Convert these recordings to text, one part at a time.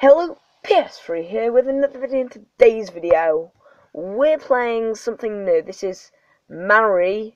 Hello, PS3 here with another video. In today's video, we're playing something new. This is Mario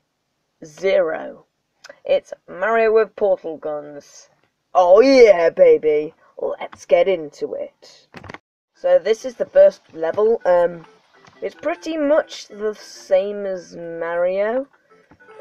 Zero. It's Mario with portal guns. Oh yeah, baby. Let's get into it. So this is the first level. Um, it's pretty much the same as Mario.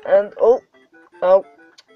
And oh, oh,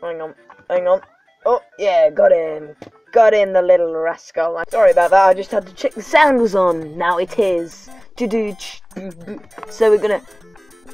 hang on, hang on. Oh yeah, got him. Got in the little rascal. I'm sorry about that. I just had to check the sound was on. Now it is. So we're gonna,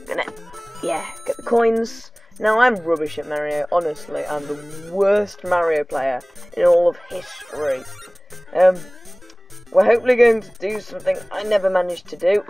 gonna, yeah, get the coins. Now I'm rubbish at Mario. Honestly, I'm the worst Mario player in all of history. Um, we're hopefully going to do something I never managed to do,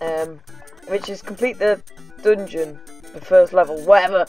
um, which is complete the dungeon, the first level, whatever.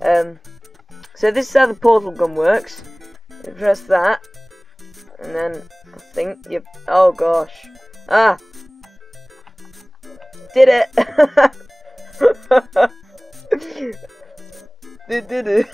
Um, so this is how the portal gun works. You press that, and then I think you. Oh gosh, ah, did it! did did it?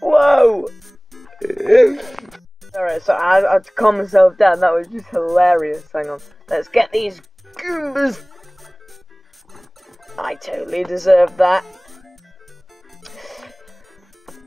Whoa! Alright, so I, had to calm myself down. That was just hilarious. Hang on, let's get these goombas. I totally deserve that.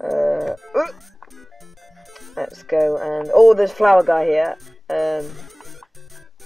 Uh, let's go and oh, there's flower guy here. Um,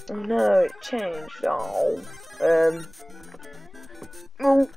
oh no, it changed. Oh, um, oh.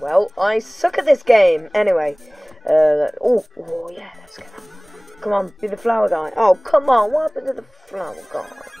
Well, I suck at this game. Anyway, uh, oh, oh yeah, let's go. Come on, be the flower guy. Oh, come on, what happened to the flower guy?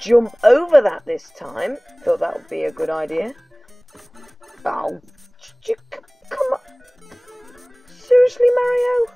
Jump over that this time. Thought that would be a good idea. Oh, come on. Seriously, Mario?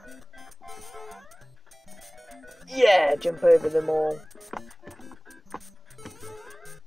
Yeah, jump over them all.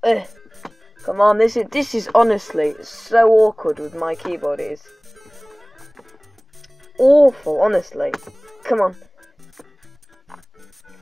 Uh, come on, this is this is honestly so awkward with my keyboard. Is awful, honestly. Come on.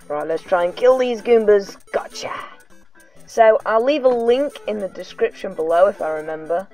Right, let's try and kill these Goombas. Gotcha. So I'll leave a link in the description below if I remember.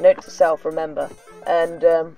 Note to self, remember. And um,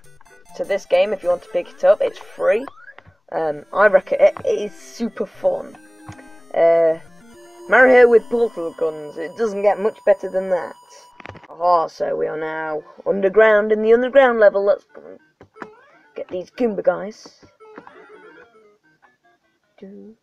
to this game, if you want to pick it up, it's free. Um, I reckon it, it is super fun. Uh, Mario with portal guns. It doesn't get much better than that. Ah, so we are now underground in the underground level. Let's get these Goomba guys. Do,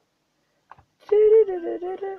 do, do,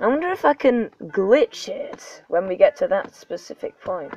I wonder if I can glitch it when we get to that specific point.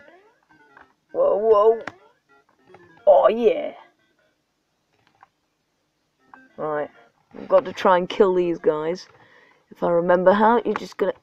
Whoa, whoa. Oh, yeah. Right. I've got to try and kill these guys. If I remember how, you're just gonna...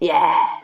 Yeah.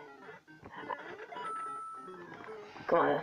Come on.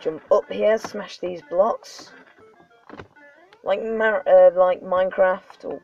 Jump up here, smash these blocks. Like, uh, like Minecraft or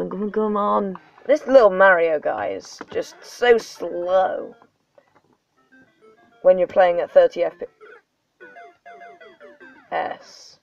on, come on, come on. This little Mario guy is just so slow when you're playing at 30 FPS.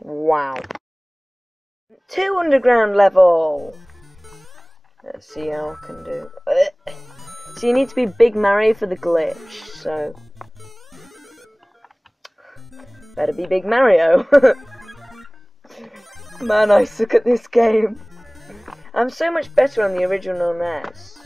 Wow. Two underground level. Let's see how I can do. Uh, so you need to be Big Mario for the glitch, so... Better be Big Mario. Man, I suck at this game. I'm so much better on the original NES.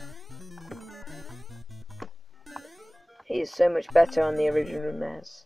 He is so much better on the original NES.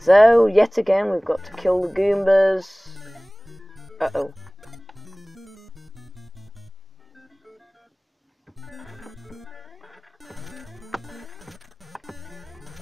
So, yet again, we've got to kill the Goombas. Uh-oh.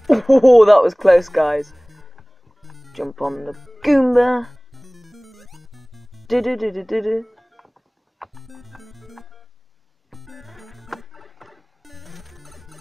Oh, that was close, guys. Jump on the Goomba. Do do do do do do.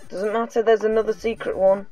Doesn't matter, there's another secret one.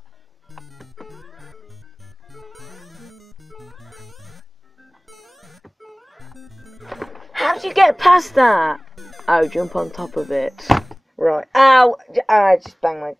How did you get past that? Oh, jump on top of it. Right. Ow! I just banged my...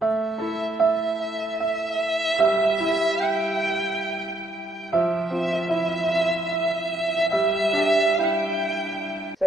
Ugh.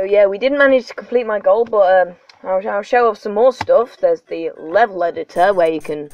Yeah, we didn't manage to complete my goal, but um, I'll, I'll show off some more stuff. There's the level editor where you can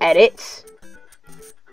edit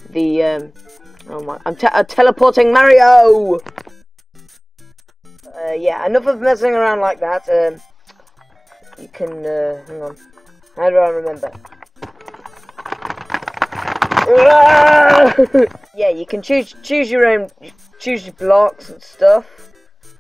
the. Um, oh my! I'm, te I'm teleporting Mario. Uh, yeah, enough of messing around like that. Um, you can. Uh, hang on. How do I remember? yeah, you can choose choose your own choose your blocks and stuff.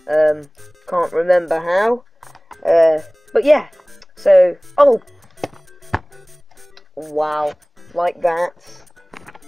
Um, can't remember how. Uh, but yeah, so, oh, wow, like that.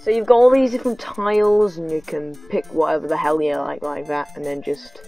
So you've got all these different tiles, and you can pick whatever the hell you like, like that, and then just,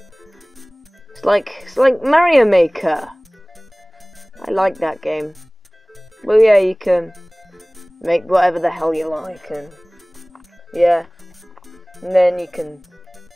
it's like, it's like Mario Maker. I like that game. Well, yeah, you can make whatever the hell you like, and yeah, and then you can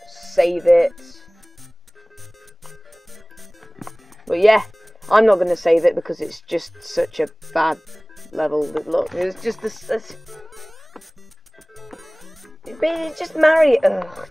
save it. But yeah, I'm not going to save it because it's just such a bad level. Look, it's just this. this just marry. Ugh.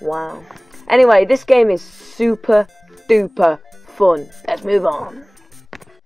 Wow. Anyway, this game is super duper fun. Let's move on.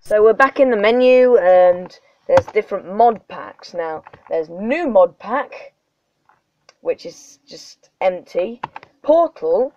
So we're back in the menu and there's different mod packs now. There's new mod pack, which is just empty. Portal,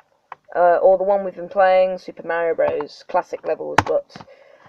uh, or the one we've been playing, Super Mario Bros. classic levels, but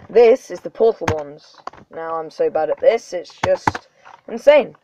this is the Portal ones. Now I'm so bad at this, it's just insane.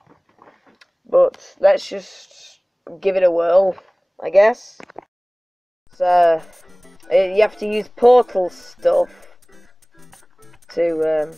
But let's just give it a whirl, I guess. So, uh, you have to use Portal stuff to, um,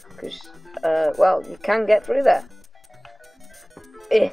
uh, well, you can get through there. Eh.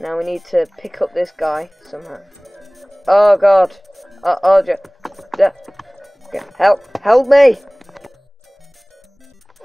Now we need to pick up this guy somehow. Oh god. Oh, oh yeah. Yeah. Help, help me!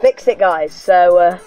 Fix it, guys. So, uh,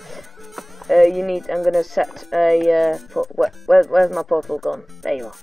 uh, you need. I'm gonna set a. Uh, where, where, where's my portal gone? There you are.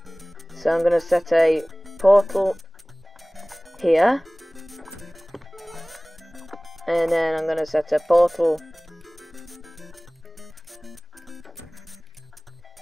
So I'm gonna set a portal here, and then I'm gonna set a portal.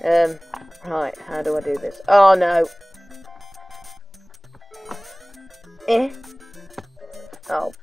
Um, right. How do I do this? Oh no. Eh? Oh.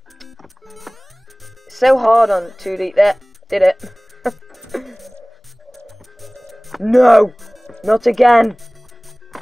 So hard on 2D. There. Did it. no! Not again!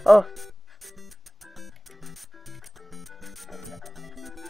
Oh.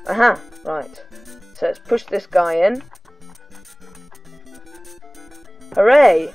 Aha! Right. So let's push this guy in. Hooray!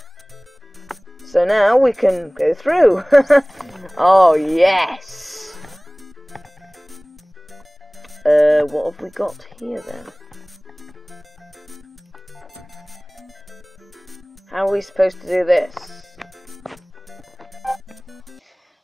So now we can go through. oh, yes! Uh, what have we got here then? How are we supposed to do this?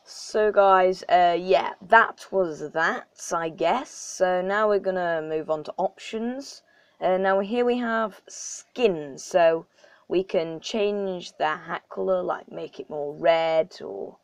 So guys, uh, yeah, that was that, I guess. So now we're gonna move on to options. Uh, now here we have skins, so we can change the hat color, like make it more red, or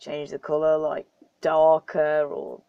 change the color like darker, or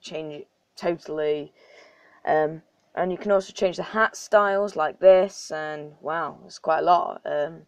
change it totally. Um, and you can also change the hat styles like this, and wow, it's quite a lot. Um,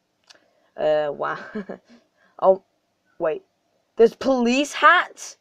uh, wow. oh, wait, there's police hats.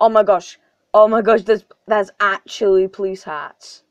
Oh my gosh. Oh my gosh, there's there's actually police hats.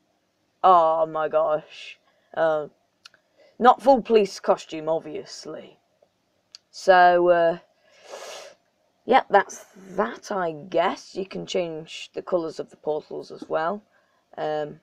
Oh my gosh. Um, not full police costume, obviously. So, uh, yeah, that's that, I guess. You can change the colours of the portals as well. Um,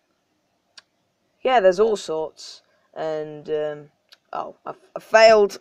yeah, there's all sorts. And, um, oh, I, I failed.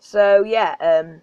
So, yeah, um,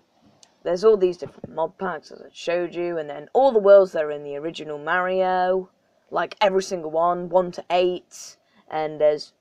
there's all these different mod packs, as I showed you. And then all the worlds that are in the original Mario. Like, every single one, 1 to 8. And there's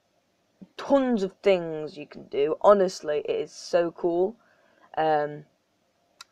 tons of things you can do. Honestly, it is so cool. Um,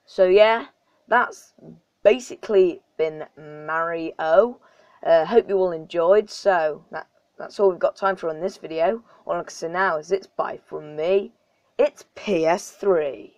so, yeah that's basically been Mario. Uh, hope you all enjoyed. So that, that's all we've got time for on this video. All I can say now is it's bye from me. It's PS3.